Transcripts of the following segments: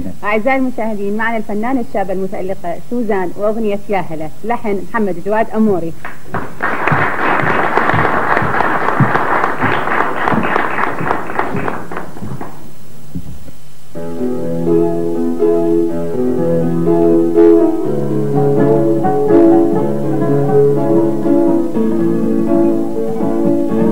تغنيها أعزائي المشاهدين معنا الفنانة الشابة المتألقة سوزان وأغنية يا هلا لحن محمد جواد أموري.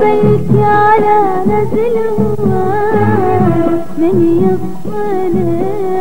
بلكي على نزل من يفصل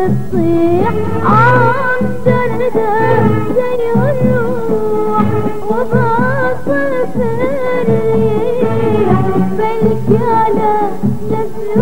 الصيح عم دردتيه الروح وبعصف الريح بلكي على نزل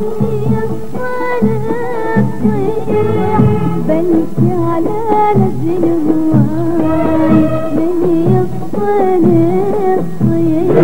من يفصل الصيح بلكي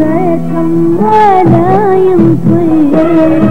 ريتم ولا ينطير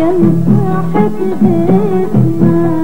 ينصحك باسمه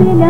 Tiene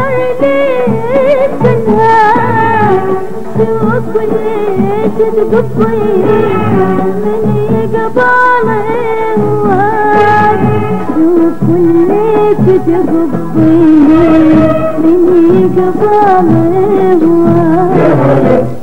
जब मेरे हुआ